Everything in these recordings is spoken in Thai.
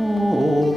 โอ้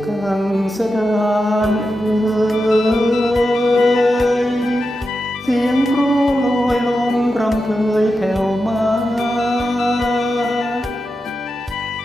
กังสดานเอ่ยเสียงโปรลอยลมรำเพยแผ่วมา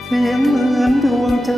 เสียงเหมือนดวงใจ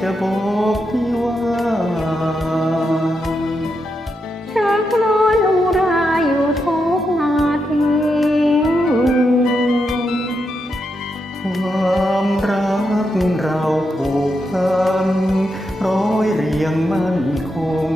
จะบอกพี่ว่า นคง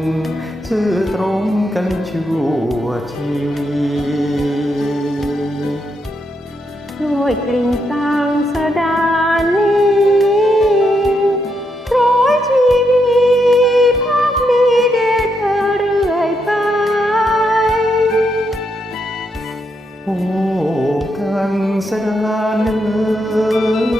ชื่อตรงกันชั่วชีวิตด้วยกลิ่นต่างสดานนี้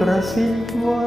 กระซิบว่า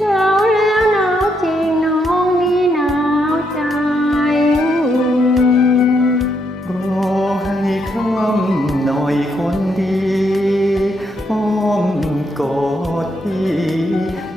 หนาวแล้วหนาวจริงน้องนี่หนาวใจ รอให้ค่ำหน่อยคนดีอ้อมกอดพี่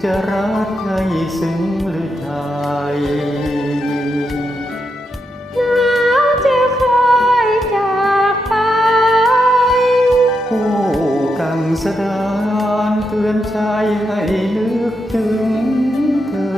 จะรักให้ซึ้งหรือไทย ถึงเธอ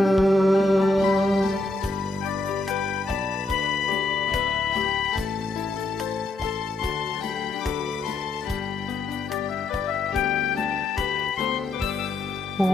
โอ้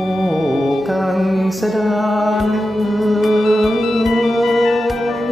กังสดานเอ่ย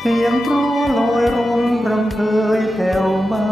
เสียงโปรลอยลมรำเพยแผ่วมา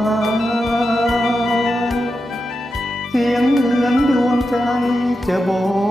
เสียงเหมือนดวงใจจะบอก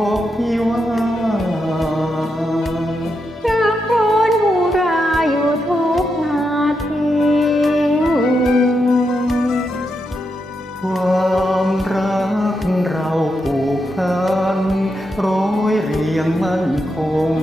ยเรียงมั่นคง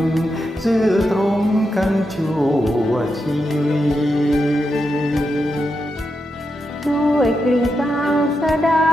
ซื่อตรงกันชั่วชีวิตด้วยกลิ่นตางสดา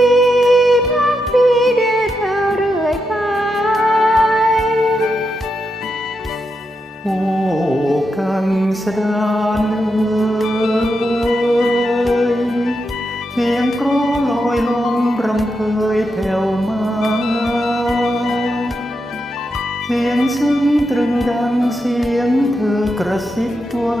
เสียงซึ้งตรึงดังเสียงเธอกระซิบว่า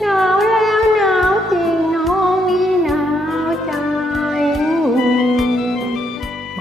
หนาวแล้วหนาวจริงน้องนี่หนาวใจ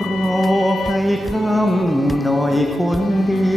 รอให้ค่ำหน่อยคนดี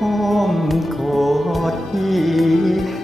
อ้อมกอดพี่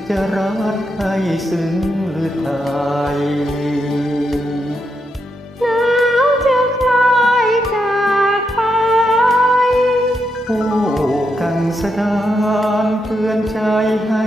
จะรักให้ซึ้งหรือไทย เตือนใจให้